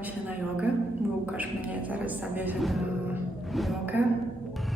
Wybieram się na jogę, bo Łukasz mnie zaraz zabierze na jogę.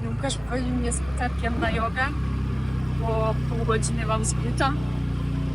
Łukasz wozi mnie skuterkiem na jogę, bo pół godziny mam z buta.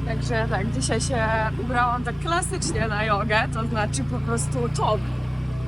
Także tak, dzisiaj się ubrałam tak klasycznie na jogę, to znaczy po prostu top.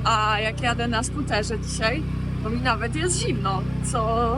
A jak jadę na skuterze dzisiaj, to mi nawet jest zimno, co,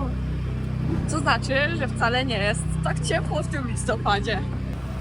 co znaczy, że wcale nie jest tak ciepło w tym listopadzie.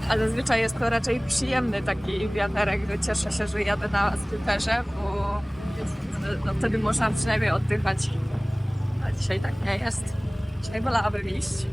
A zazwyczaj jest to raczej przyjemny taki wiaterek, cieszę się, że jadę na skuterze, bo no, wtedy można przynajmniej oddychać. A dzisiaj tak nie jest. Dzisiaj wolałabym iść.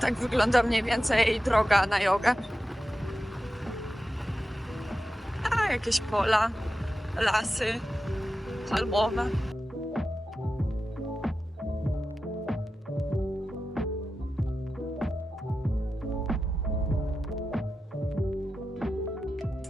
Tak wygląda mniej więcej droga na jogę. A jakieś pola, lasy, palmowe.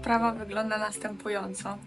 Sprawa wygląda następująco,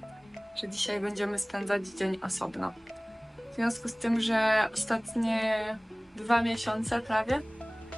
że dzisiaj będziemy spędzać dzień osobno. W związku z tym, że ostatnie dwa miesiące prawie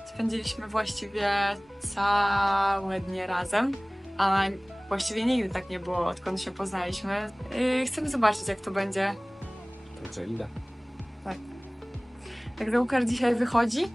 spędziliśmy właściwie całe dnie razem, a właściwie nigdy tak nie było, odkąd się poznaliśmy. Yy, chcemy zobaczyć, jak to będzie. Także idę. Także Łukasz dzisiaj wychodzi,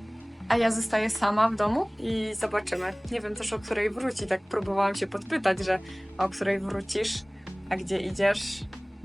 a ja zostaję sama w domu i zobaczymy. Nie wiem też, o której wróci. Tak próbowałam się podpytać, że o której wrócisz, a gdzie idziesz.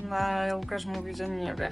No, ale Łukasz mówi, że nie wie.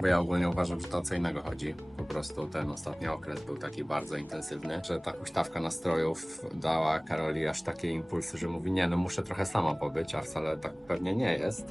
Bo ja ogólnie uważam, że to co innego chodzi. Po prostu ten ostatni okres był taki bardzo intensywny, że ta huśtawka nastrojów dała Karoli aż takie impulsy, że mówi, nie no muszę trochę sama pobyć, a wcale tak pewnie nie jest.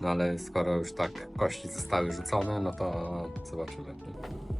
No ale skoro już tak kości zostały rzucone, no to zobaczymy.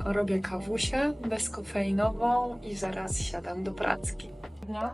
Robię kawusię bezkofeinową i zaraz siadam do pracki. No.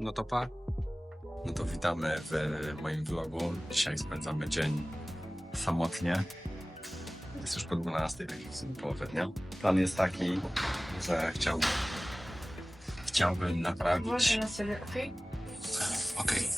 No to pa. No to witamy w moim vlogu. Dzisiaj spędzamy dzień samotnie. Jest już po 12, tak w sumie połowę dnia. Plan jest taki, że chciałbym, chciałbym naprawić... na okej? Okej.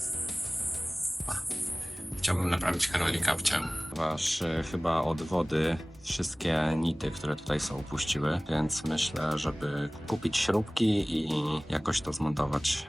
Chciałbym naprawić Karoli kapcię. Ponieważ y, chyba od wody wszystkie nity, które tutaj są, upuściły, więc myślę, żeby kupić śrubki i jakoś to zmontować.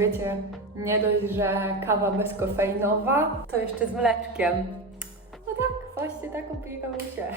Powiecie, nie dość, że kawa bezkofeinowa, to jeszcze z mleczkiem. No tak, właśnie taką piję kawusię.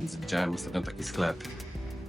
Więc widziałem ostatnio taki sklep,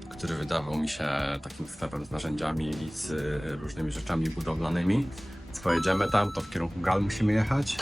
który wydawał mi się takim sklepem z narzędziami i z y, różnymi rzeczami budowlanymi. Więc pojedziemy tam, to w kierunku Gal musimy jechać.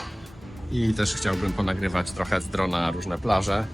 I też chciałbym ponagrywać trochę z drona różne plaże.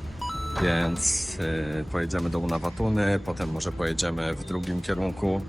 Więc y, pojedziemy do Unawatuny, potem może pojedziemy w drugim kierunku.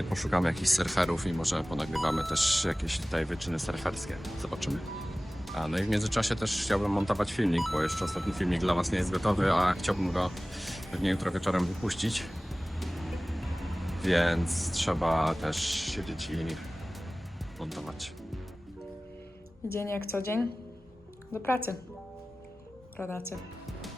Y, poszukamy jakichś surferów i może ponagrywamy też jakieś tutaj wyczyny surferskie. Zobaczymy. A no i w międzyczasie też chciałbym montować filmik, bo jeszcze ostatni filmik dla Was nie jest gotowy, a chciałbym go pewnie jutro wieczorem wypuścić. Więc trzeba też siedzieć i montować. Dzień jak co dzień. Do pracy. Rodacy.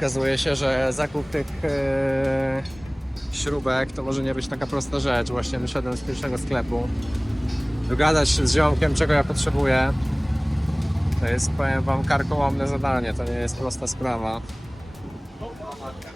Okazuje się, że zakup tych e, śrubek to może nie być taka prosta rzecz. Właśnie wyszedłem z pierwszego sklepu. Dogadać się z ziomkiem, czego ja potrzebuję. To jest, powiem wam, karkołomne zadanie. To nie jest prosta sprawa.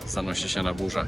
Zanosi się na burzę.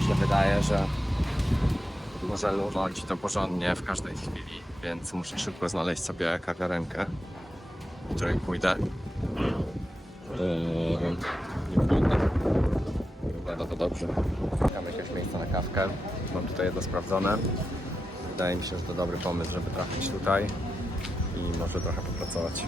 Mi się wydaje, że Może lunąć to porządnie w każdej chwili, więc muszę szybko znaleźć sobie kawiarenkę, w której pójdę. Nie wygląda. Nie wygląda to dobrze. Szukamy jakiegoś miejsca na kawkę. Mam tutaj jedno sprawdzone. Wydaje mi się, że to dobry pomysł, żeby trafić tutaj i może trochę popracować.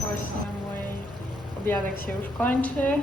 Właśnie mój obiadek się już kończy.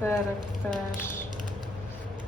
Serek też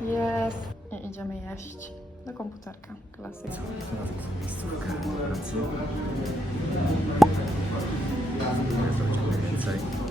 jest. I idziemy jeść do komputerka. Klasyka. Więcej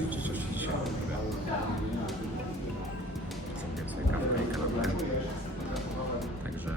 liczyć oczywiście. Zrobię sobie kawkę. Także...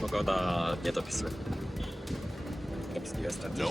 Pogoda nie dopisuje. Kiepski jest ten tydzień.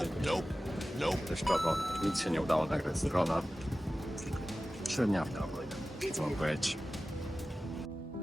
Deszczowo. Nic się nie udało nagrać z drona. Średniawka ogólnie. Co mam powiedzieć?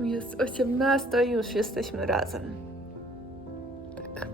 Jest 18 i już jesteśmy razem. Tak.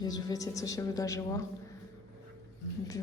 Jezu, wiecie co się wydarzyło?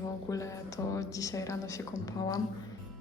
W ogóle to dzisiaj rano się kąpałam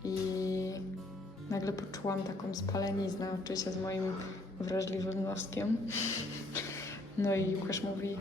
i nagle poczułam taką spaleniznę, oczywiście z moim wrażliwym noskiem. No i Łukasz mówi,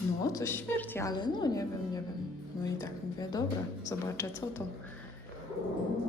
no coś śmierci, ale no nie wiem, nie wiem. No i tak mówię, dobra, zobaczę co to.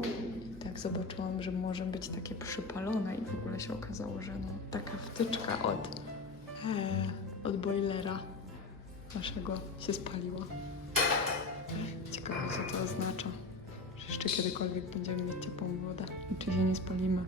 I tak zobaczyłam, że może być takie przypalone i w ogóle się okazało, że no taka wtyczka od, e, od boilera naszego się spaliła. Ciekawe, co to oznacza. Że jeszcze kiedykolwiek będziemy mieć ciepłą wodę. I czy się nie spalimy.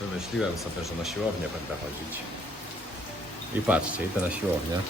Wymyśliłem sobie, że na siłownię będę chodzić. I patrzcie, idę na siłownię.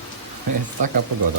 Jest taka pogoda.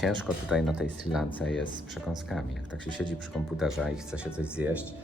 Ciężko tutaj na tej Sri Lance jest z przekąskami. Jak tak się siedzi przy komputerze i chce się coś zjeść,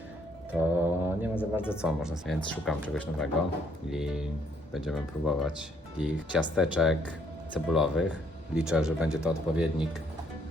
to nie ma za bardzo co można. Więc szukam czegoś nowego i będziemy próbować ich ciasteczek cebulowych. Liczę, że będzie to odpowiednik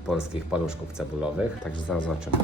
polskich paluszków cebulowych, także zaraz zobaczymy.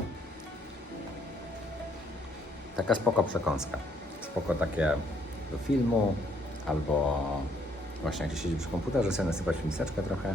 Taka spoko przekąska. Spoko takie do filmu, albo właśnie jak się siedzi przy komputerze, sobie nasypać w miseczkę trochę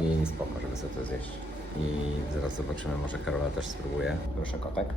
i spoko, żeby sobie to zjeść. I zaraz zobaczymy, może Karola też spróbuje. Proszę kotek.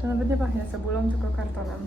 To nawet nie pachnie cebulą, tylko kartonem.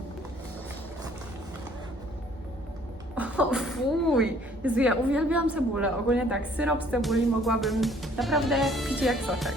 O fuj! Jezu, ja uwielbiam cebulę. Ogólnie tak, syrop z cebuli mogłabym naprawdę pić jak soczek.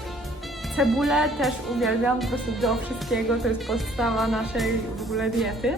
Cebulę też uwielbiam, po prostu do wszystkiego, to jest podstawa naszej w ogóle diety.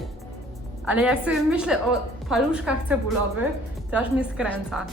Ale jak sobie myślę o paluszkach cebulowych, to aż mnie skręca.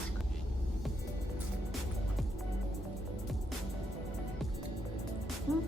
Mm.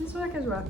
Nie są takie złe.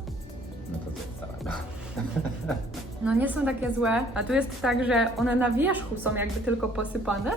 No to zjedz całego. No nie są takie złe, a tu jest tak, że one na wierzchu są jakby tylko posypane,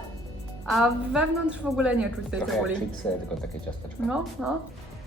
a wewnątrz w ogóle nie czuć tej Trochę jak cebuli. chipsy, tylko takie ciasteczko. No, no.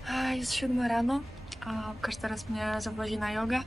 A, Jest siódma rano, a Łukasz teraz mnie zawozi na jogę.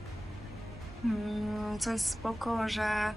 Mm, Co jest spoko, że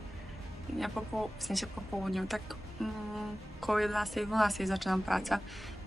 ja po, w sensie po południu, tak mm, koło 11-12 zaczynam pracę,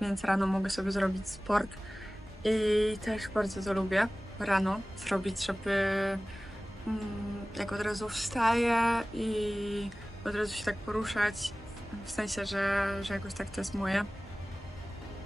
więc rano mogę sobie zrobić sport. I też bardzo to lubię rano zrobić, żeby mm, jak od razu wstaję i od razu się tak poruszać, w sensie, że, że jakoś tak to jest moje.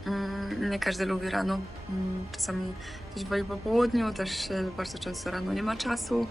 Mm, Nie każdy lubi rano. Mm, Czasami ktoś woli po południu, też bardzo często rano nie ma czasu,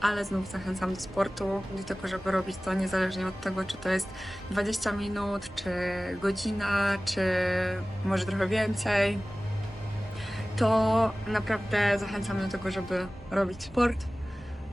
ale znów zachęcam do sportu, do tego, żeby robić to niezależnie od tego, czy to jest 20 minut, czy godzina, czy może trochę więcej. To naprawdę zachęcam do tego, żeby robić sport,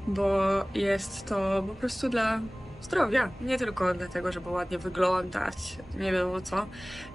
bo jest to po prostu dla zdrowia. Nie tylko dlatego, żeby ładnie wyglądać, nie wiadomo co,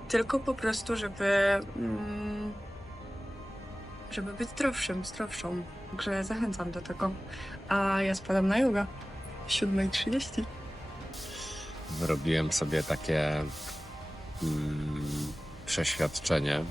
tylko po prostu, żeby, mm, żeby być zdrowszym, zdrowszą. Także zachęcam do tego. A ja spadam na yoga. 7.30. Wyrobiłem sobie takie mm, przeświadczenie,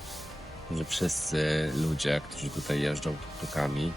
że wszyscy ludzie, którzy tutaj jeżdżą tukami,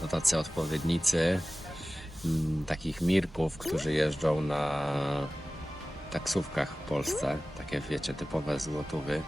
to tacy odpowiednicy mm, takich mirków, którzy jeżdżą na taksówkach w Polsce, takie wiecie, typowe złotówy,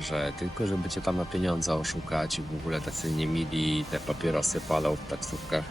że tylko żeby cię tam na pieniądze oszukać i w ogóle tacy niemili te papierosy palą w taksówkach,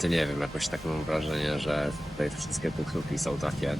to nie wiem, jakoś tak mam wrażenie, że tutaj wszystkie tuktuki są takie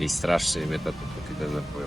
i strasznie mnie te tuktuki denerwują.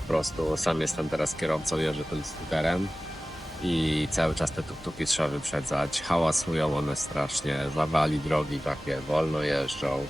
Po prostu sam jestem teraz kierowcą, jeżdżę tym skuterem i cały czas te tuktuki trzeba wyprzedzać, hałasują one strasznie, zawali drogi takie, wolno jeżdżą.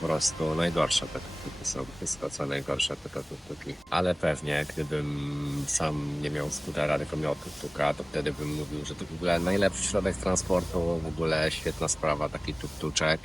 Po prostu najgorsze te tuktuki są, wszystko co najgorsze te tuktuki. Ale pewnie gdybym sam nie miał skutera, tylko miał tuktuka, to wtedy bym mówił, że to w ogóle najlepszy środek transportu, w ogóle świetna sprawa, taki tuktuczek.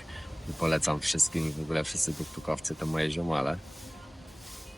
I polecam wszystkim, w ogóle wszyscy tuktukowcy to moje ziomale.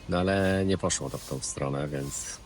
No ale nie poszło to w tą stronę, więc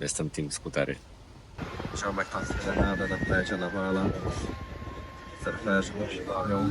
jestem team skutery. Ziomek tam jadę na plecie, na wala. Surferzy się bawią.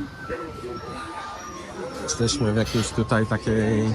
Jesteśmy w jakiejś tutaj takiej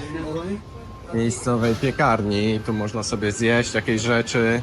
miejscowej piekarni. Tu można sobie zjeść jakieś rzeczy.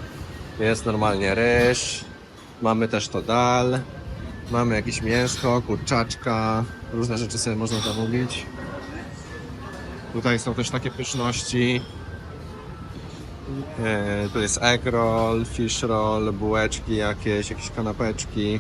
Jest normalnie ryż. Mamy też to dal. Mamy jakieś mięsko, kurczaczka. Różne rzeczy sobie można zamówić. Tutaj są też takie pyszności. E, tu jest egg roll, fish roll, bułeczki jakieś, jakieś kanapeczki.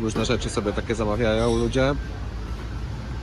Różne rzeczy sobie takie zamawiają ludzie.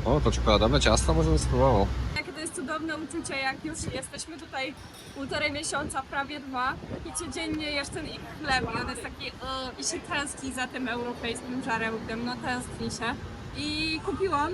O, to czekoladowe ciasto może bym spróbował. Jakie to jest cudowne uczucie, jak już jesteśmy tutaj półtorej miesiąca, prawie dwa i codziennie jesz ten ich chleb i on jest taki i się tęskni za tym europejskim żarełkiem, no tęskni się. I kupiłam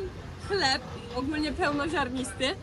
chleb, ogólnie pełnoziarnisty,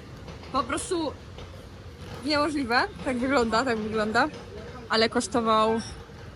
po prostu niemożliwe, tak wygląda, tak wygląda, ale kosztował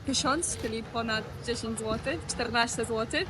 1000, czyli ponad 10 zł, 14 zł.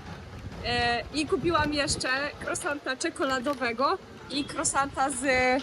I kupiłam jeszcze krosanta czekoladowego i krosanta z e,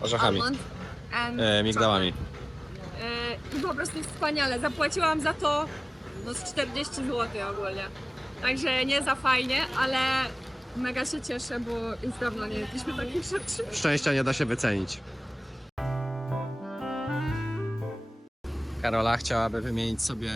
Orzechami, e, migdałami. E, I po prostu jest wspaniale. Zapłaciłam za to no, z 40 zł ogólnie. Także nie za fajnie, ale mega się cieszę, bo już dawno nie jedliśmy takich rzeczy. Szczęścia nie da się wycenić. Karola chciałaby wymienić sobie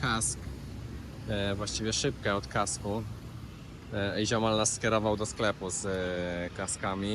kask, e, właściwie szybkę od kasku. E, I ziomal nas skierował do sklepu z e, kaskami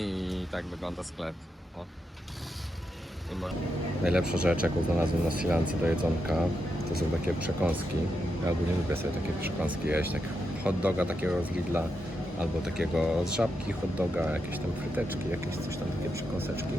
i tak wygląda sklep. O. I ma- Najlepsza rzecz, jaką znalazłem na Silance do jedzonka, to są takie przekąski. Ja ogólnie lubię sobie takie przekąski jeść, tak hot doga takiego z Lidla, albo takiego z żabki hot doga, jakieś tam fryteczki, jakieś coś tam, takie przekąseczki.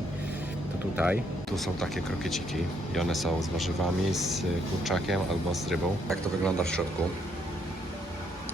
To tutaj, tu są takie krokieciki i one są z warzywami, z kurczakiem albo z rybą. Jak to wygląda w środku?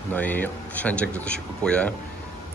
No i wszędzie, gdzie to się kupuje,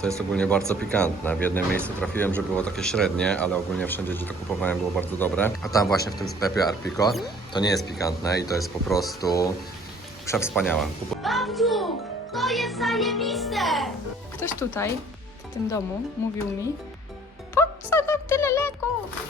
to jest ogólnie bardzo pikantne. W jednym miejscu trafiłem, że było takie średnie, ale ogólnie wszędzie, gdzie to kupowałem, było bardzo dobre. A tam właśnie w tym sklepie Arpico to nie jest pikantne i to jest po prostu przewspaniałe. Kupu- Babciu, to jest zajebiste! Ktoś tutaj, w tym domu, mówił mi, po co nam tyle leków?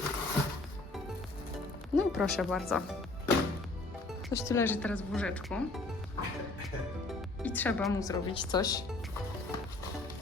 No i proszę bardzo. Ktoś tu leży teraz w łóżeczku i trzeba mu zrobić coś,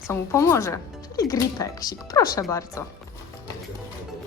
co mu pomoże, czyli gripeksik. Proszę bardzo.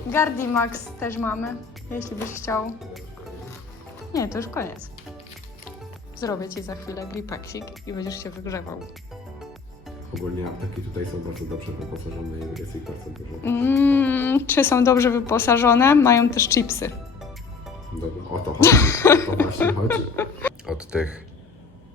Gardimax też mamy, jeśli byś chciał. Nie, to już koniec. Zrobię ci za chwilę gripeksik i będziesz się wygrzewał. Ogólnie apteki tutaj są bardzo dobrze wyposażone i jest ich bardzo dużo. Mm, czy są dobrze wyposażone? Mają też chipsy. Dobra, o to chodzi. O to właśnie chodzi. Od tych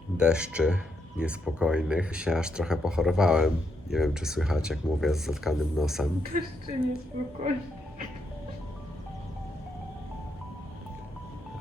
deszczy niespokojnych się aż trochę pochorowałem. Nie wiem, czy słychać, jak mówię z zatkanym nosem. Czy niespokojnie?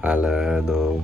Ale no,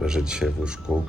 leżę dzisiaj w łóżku.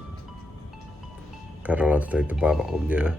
Karola tutaj dba o mnie,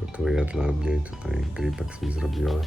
gotuje dla mnie i tutaj Gripex mi zrobiła.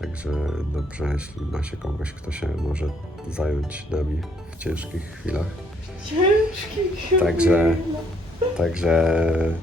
Także dobrze, jeśli ma się kogoś, kto się może zająć nami w ciężkich chwilach. Ciężki Także, także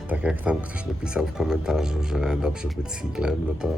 tak jak tam ktoś napisał w komentarzu, że dobrze być singlem, no to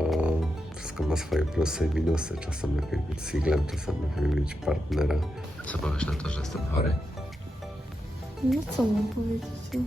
wszystko ma swoje plusy i minusy. Czasem lepiej być singlem, czasem lepiej mieć partnera. Co powiesz na to, że jestem chory? No co mam powiedzieć? No,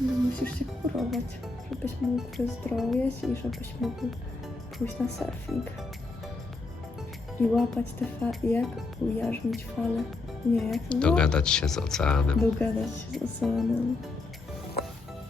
no musisz się kurować, żebyś mógł wyzdrowieć i żebyś mógł pójść na surfing. I łapać te fale, jak ujarzmić fale. Nie, jak to było? Dogadać się z oceanem. Dogadać się z oceanem.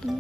No.